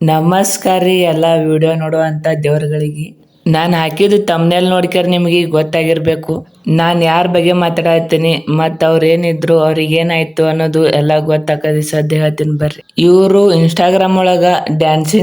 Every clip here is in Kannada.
ನಮಸ್ಕಾರ ರೀ ಎಲ್ಲ ವಿಡಿಯೋ ನೋಡುವಂಥ ದೇವ್ರುಗಳಿಗೆ. ನಾನು ಹಾಕಿದ ತಮ್ಮನೇಲಿ ನೋಡ್ಕ್ಯಾರ ನಿಮಗೆ ಗೊತ್ತಾಗಿರಬೇಕು. ನಾನು ಯಾರ ಬಗ್ಗೆ ಮಾತಾಡತ್ತೀನಿ, ಮತ್ತು ಅವ್ರೇನಿದ್ರು ಏನಿದ್ರು ಅವ್ರಿಗೆ ಏನಾಯ್ತು ಅನ್ನೋದು ಎಲ್ಲ ಗೊತ್ತಾಕದಿ ಸದ್ಯ ಹೇಳ್ತೀನಿ ಬರ್ರಿ. ಇವರು ಇನ್ಸ್ಟಾಗ್ರಾಮ್ ಒಳಗೆ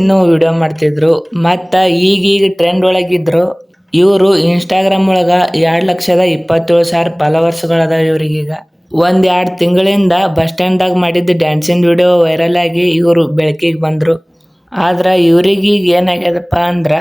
ನು ವಿಡಿಯೋ ಮಾಡ್ತಿದ್ರು, ಮತ್ತು ಈಗೀಗ ಟ್ರೆಂಡ್ ಒಳಗಿದ್ರು. ಇವರು ಇನ್ಸ್ಟಾಗ್ರಾಮ್ ಒಳಗೆ ಎರಡು ಲಕ್ಷದ ಇಪ್ಪತ್ತೇಳು ಸಾವಿರ ಫಾಲೋವರ್ಸ್ಗಳದ ಇವ್ರಿಗೀಗ. ಒಂದು ಎರಡು ತಿಂಗಳಿಂದ ಬಸ್ ಸ್ಟ್ಯಾಂಡ್ದಾಗ ಮಾಡಿದ್ದ ಡ್ಯಾನ್ಸಿನ ವಿಡಿಯೋ ವೈರಲ್ ಆಗಿ ಇವರು ಬೆಳಕಿಗೆ ಬಂದರು. ಆದ್ರೆ ಇವ್ರಿಗೆ ಈಗ ಏನಾಗ್ಯದಪ್ಪ ಅಂದ್ರೆ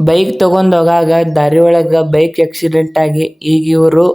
ಬೈಕ್ ತೊಗೊಂಡು ಹೋಗಾಗ ದಾರಿ ಒಳಗೆ ಬೈಕ್ ಆಕ್ಸಿಡೆಂಟ್ ಆಗಿ ಈಗ ಇವರು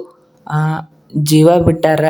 ಜೀವ ಬಿಟ್ಟಾರ.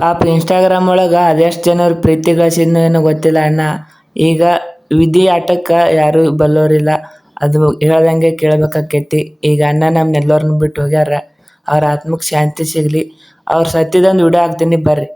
ಪಾಪ ಇನ್ಸ್ಟಾಗ್ರಾಮ್ ಒಳಗೆ ಅದೆಷ್ಟು ಜನರು ಪ್ರೀತಿ ಗಳಿಸಿದ್ನೋ ಏನೋ ಗೊತ್ತಿಲ್ಲ ಅಣ್ಣ. ಈಗ ವಿಧಿ ಆಟಕ್ಕೆ ಯಾರು ಬಲ್ಲೋರಿಲ್ಲ. ಅದು ಹೇಳ್ದಂಗೆ ಕೇಳ್ಬೇಕಾಕೈತಿ. ಈಗ ಅಣ್ಣ ನಮ್ಮನ್ನೆಲ್ಲರನ್ನು ಬಿಟ್ಟು ಹೋಗ್ಯಾರ. ಅವ್ರ ಆತ್ಮಕ್ಕೆ ಶಾಂತಿ ಸಿಗಲಿ. ಅವ್ರು ಸತ್ತಿದೊಂದು ವಿಡಿಯೋ ಹಾಕ್ತೀನಿ ಬರ್ರಿ.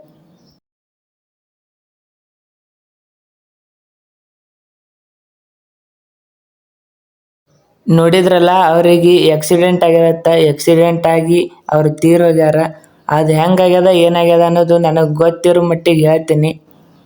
ನೋಡಿದ್ರಲ್ಲ, ಅವರಿಗೆ ಆಕ್ಸಿಡೆಂಟ್ ಆಗಿರತ್ತ ಆಕ್ಸಿಡೆಂಟ್ ಆಗಿ ಅವ್ರು ತೀರೋಗ್ಯಾರ ಅದು ಹೆಂಗಾಗ್ಯದ ಏನಾಗ್ಯದ ಅನ್ನೋದು ನನಗೆ ಗೊತ್ತಿರೋ ಮಟ್ಟಿಗೆ ಹೇಳ್ತೀನಿ.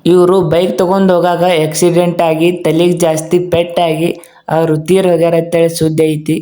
ಇವರು ಬೈಕ್ ತೊಗೊಂಡು ಹೋಗಾಗ ಆಕ್ಸಿಡೆಂಟ್ ಆಗಿ, ತಲೆಗೆ ಜಾಸ್ತಿ ಪೆಟ್ಟಾಗಿ ಅವರು ತೀರೋಗ್ಯಾರ ಅಂತೇಳಿ ಸುದ್ದಿ ಐತಿ.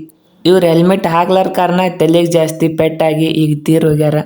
ಇವ್ರು ಹೆಲ್ಮೆಟ್ ಹಾಕ್ಲಾರ ಕಾರಣ ತಲೆಗೆ ಜಾಸ್ತಿ ಪೆಟ್ಟಾಗಿ ಈಗ ತೀರೋಗ್ಯಾರ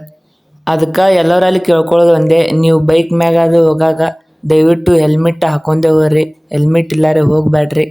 ಅದಕ್ಕೆ ಎಲ್ಲರಲ್ಲಿ ಕೇಳ್ಕೊಳ್ಳೋದು ಒಂದೇ, ನೀವು ಬೈಕ್ ಮ್ಯಾಗ ಅದು ಹೋಗಾಗ ದಯವಿಟ್ಟು ಹೆಲ್ಮೆಟ್ ಹಾಕೊಂಡೇ ಹೋಗ್ರಿ. ಹೆಲ್ಮೆಟ್ ಇಲ್ಲಾರೆ ಹೋಗಬೇಡ್ರಿ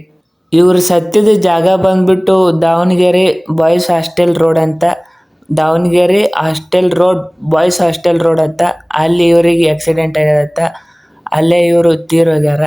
ಇವ್ರು ಸತ್ತಿದ ಜಾಗ ಬಂದ್ಬಿಟ್ಟು ದಾವಣಗೆರೆ ಬಾಯ್ಸ್ ಹಾಸ್ಟೆಲ್ ರೋಡ್ ಅಂತ. Davanagere hostel road, boys hostel road ಅಂತ. ಅಲ್ಲಿ ಇವರಿಗೆ ಆಕ್ಸಿಡೆಂಟ್ ಆಗ್ಯದತ್ತ ಅಲ್ಲೇ ಇವರು ತೀರೋಗ್ಯಾರ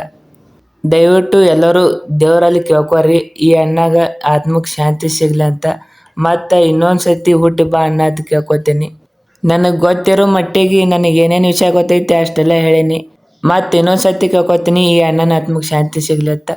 ದಯವಿಟ್ಟು ಎಲ್ಲರೂ ದೇವರಲ್ಲಿ ಕೇಳ್ಕೊರಿ, ಈ ಅಣ್ಣಾಗ ಆತ್ಮಕ್ಕೆ ಶಾಂತಿ ಸಿಗ್ಲಿ ಅಂತ. ಮತ್ತು ಇನ್ನೊಂದು ಸತಿ ಹುಟ್ಟಿ ಬಾ ಅಣ್ಣ ಅಂತ ಕೇಳ್ಕೊತೀನಿ. ನನಗೆ ಗೊತ್ತಿರೋ ಮಟ್ಟಿಗೆ ನನಗೆ ಏನೇನು ವಿಷಯ ಗೊತ್ತೈತಿ ಅಷ್ಟೆಲ್ಲ ಹೇಳೀನಿ. ಮತ್ತು ಇನ್ನೊಂದು ಸತಿ ಕೇಳ್ಕೊತೀನಿ, ಈ ಅಣ್ಣನ ಆತ್ಮಕ್ಕೆ ಶಾಂತಿ ಸಿಗ್ಲಿ ಅಂತ.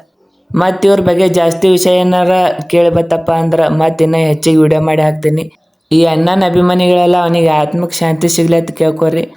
ಮತ್ತು ಇವ್ರ ಬಗ್ಗೆ ಜಾಸ್ತಿ ವಿಷಯ ಏನಾರ ಕೇಳ್ಬೇಕಪ್ಪ ಅಂದ್ರೆ ಮತ್ತೆ ಇನ್ನೂ ಹೆಚ್ಚಿಗೆ ವಿಡಿಯೋ ಮಾಡಿ ಹಾಕ್ತೀನಿ. ಈ ಅಣ್ಣನ ಅಭಿಮಾನಿಗಳೆಲ್ಲ ಅವನಿಗೆ ಆತ್ಮಕ್ಕೆ ಶಾಂತಿ ಸಿಗ್ಲತ್ತ ಕೇಳ್ಕೊರಿ.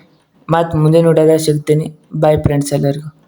ಮತ್ತು ಮುಂದಿನ ವಿಡಿಯೋದಾಗ ಸಿಗ್ತೀನಿ. ಬಾಯ್ ಫ್ರೆಂಡ್ಸ್ ಎಲ್ಲರಿಗೂ.